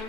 Do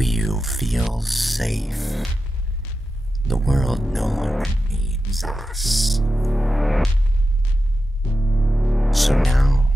you feel safe? The world no longer needs us. So now,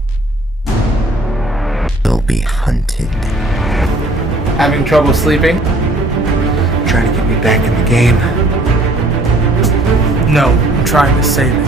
you'll be hunted. Having trouble sleeping? Trying to get me back in the game. No, I'm trying to save it.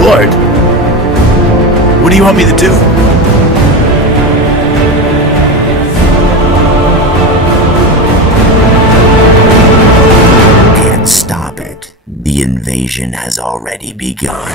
Lord, what do you want me to do? It. The invasion has already begun.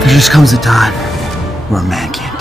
There just comes a time where a man can't.